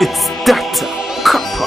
It's Dotta Coppa.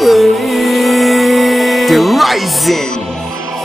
The Rizzing.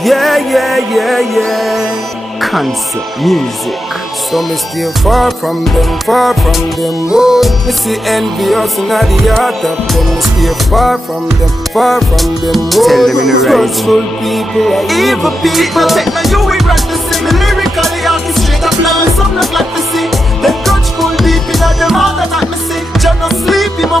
Yeah, yeah, yeah, yeah. Concept music. So me stay far from them, far from them. Oh, me see envious in the heart of them. Me stay far from them, far from them. Oh, Tell them in the Trustful people, are Evil people take my you we run to see me lyrically orchestrate a plan some look like to see Them grudgeful deep in them heart that me see Just sleep in my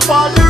the water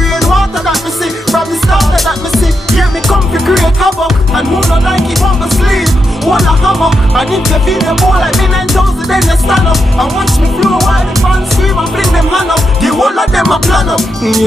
that me see. From the start that me see. Hear me come to create havoc. And who not like it won't go sleep? Wall a hammock. And you feel them more like me 9,000 then they stand up And watch me flow while the fans scream and bring them hand up. The whole of them a plan up. Yeah,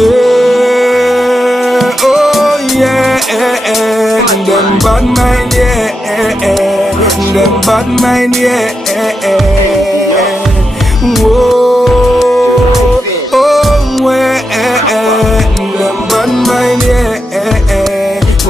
oh yeah, eh. them bad mind, yeah, them bad mind, yeah,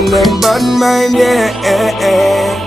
them bad mind, yeah, eh, eh.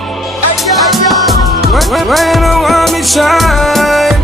Why, why, why you don't want me shine?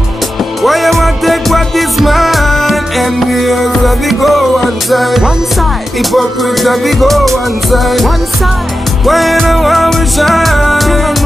Why you want take what is mine? Envious of we go one side. One side, Hypocrite of we go one side. one side Why you don't want me shine?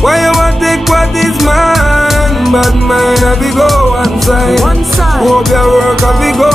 Why you want take what is mine? Bad mind of we go one side. One side. Hope your work of we go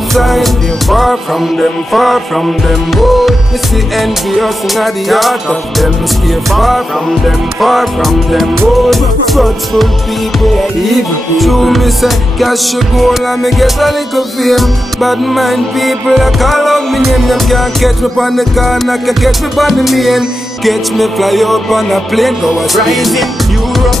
Stay far from them, far from them. Oh, me see envious in the heart of them. Me Stay far from them, far from them. Oh, grudgeful people, evil people. True, me say cash your goal and me get a little fame. Bad mind people, I call out me name. Them can't catch me on the corner, can catch me on the main. Catch me fly up on a plane, go a. Rising Europe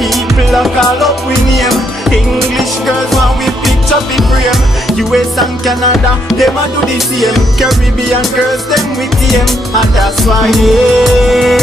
people a call up we name English girls want we frame US and Canada them a do the same Caribbean girls them we tame And that's why Yeah,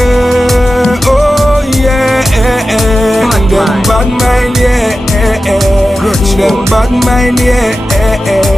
oh yeah, eh, eh. Bad them mind. bad mind, yeah, eh, eh. Grudge them mode. bad mind, yeah, eh.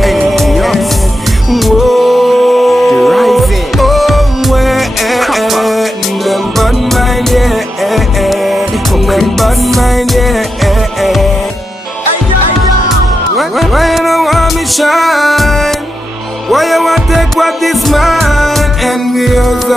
Envious. Whoa, The Rizzing. them bad mind, yeah, eh, eh. them bad mind,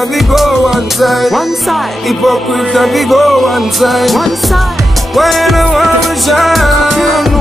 Envious we go one side. One side, Hypocrite of we go one side. one side Why you don't want me shine?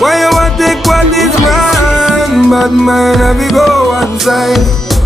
Why you want to take what is mine? Bad mind of we go one side.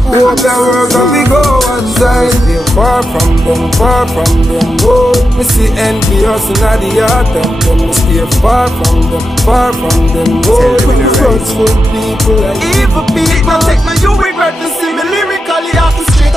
Hope that work of we go one side. Stay far from them, far from them. Oh, me see envious in the heart of them. Me stay far from them, far from them. Oh, Tell them in the right. trustful people. I Evil people take my you regret to see me lyrically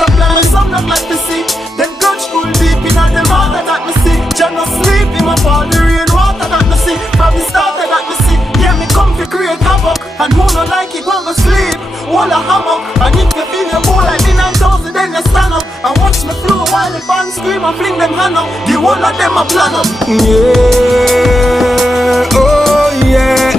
orchestrate a plan some not like to see Them grudgeful deep in them heart that me see. Just no sleep in my fall the rain water that me see. From the start that me see. Yeah me come to create havoc And who not like it won't go sleep? Wall a hammock And if you feel your bowl like me 9,000 then you stand up And watch me flow while the fans scream and fling them hand up. The whole of them a plan up. Yeah, oh yeah,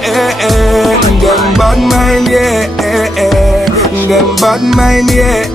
eh, eh. them bad mind, yeah, eh, eh. them bad mind, yeah,